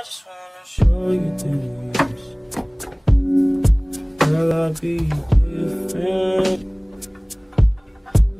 I just wanna show you things. Girl, I'll be different.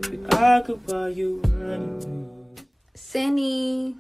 Maybe I could buy you anything. Cindy.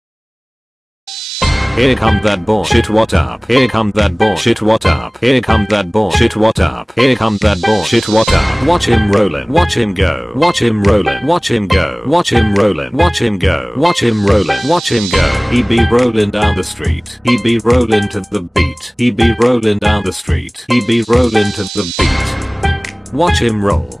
Here come that bullshit what up Here come that bullshit what up Here come that bullshit what up Here come that bullshit what up Watch him rollin' Watch him go Watch him rollin' Watch him go Watch him rollin' Watch him go Watch him rollin' Watch him go He be rollin' down the street He be rollin' to the beat He be rollin' down the street He be rollin' to the beat Watch him roll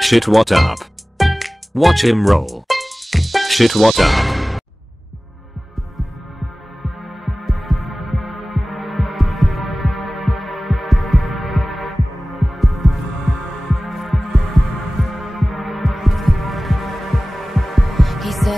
Shit what up Watch him roll Shit what up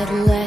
Said,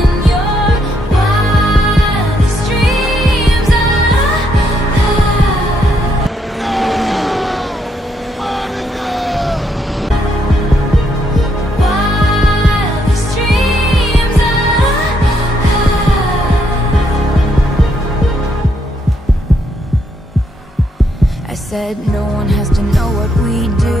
said no one has to know what we do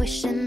wishing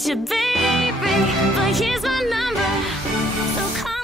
with you, baby. But here's my number, so call.